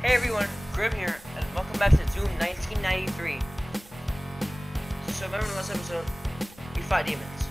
Hey everyone, Grim here, and welcome back to Doom 1993. So remember in the last episode, we fought demons.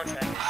Soundtrack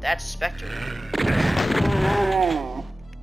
That's Spectre.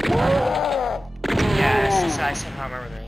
Yeah, I somehow remember the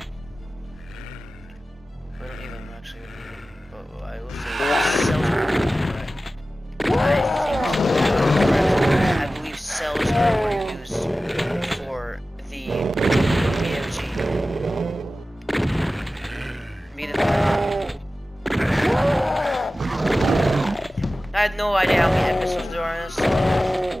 I had no idea how many episodes there are in this. I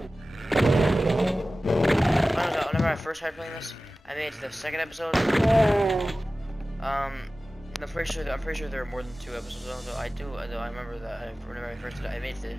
whenever I first started playing this, I made it to the second episode. Um, I'm pretty sure I'm pretty sure there are more than two episodes. Though I do, though I remember that I, whenever I first did, I made it to,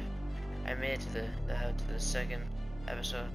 I made it to the, the to the second episode.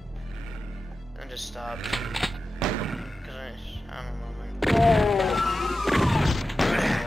and just stopped. Cause I, I don't know, man. Well,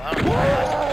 I don't know. I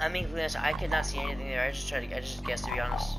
I mean, honest, I could not see anything there. I just tried to, I just guessed to be honest.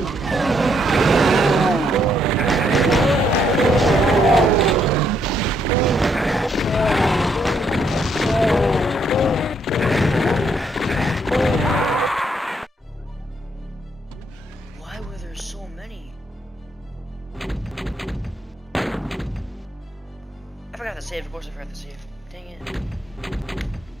Course, I forgot to save. Dang it.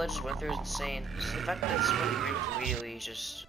I just went through is insane. Just the fact that it's went immediately just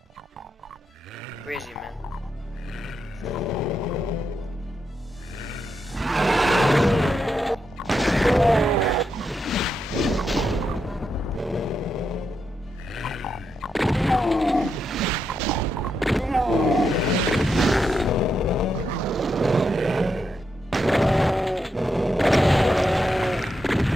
crazy, man.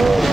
Oh.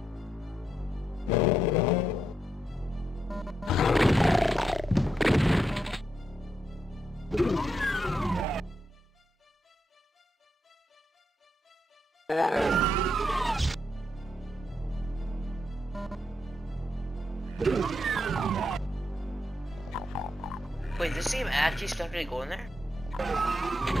Actually stuck me to go in there?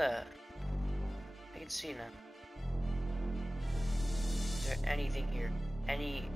That. I can see now. Is there anything here? Any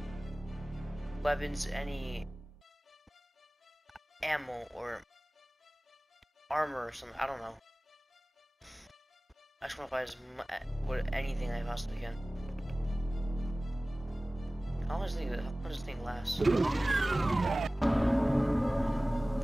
weapons, any ammo or armor or something? I don't know. I just want to find as mu- what anything I possibly can. How long does this thing, how long does this thing last?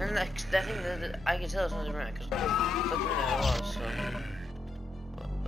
And that, that that, that- I can tell it's not different because that's what it was, so.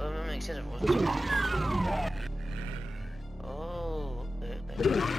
It makes sense if it wasn't. Oh, okay.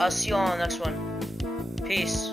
I'll see you all on the next one. Peace.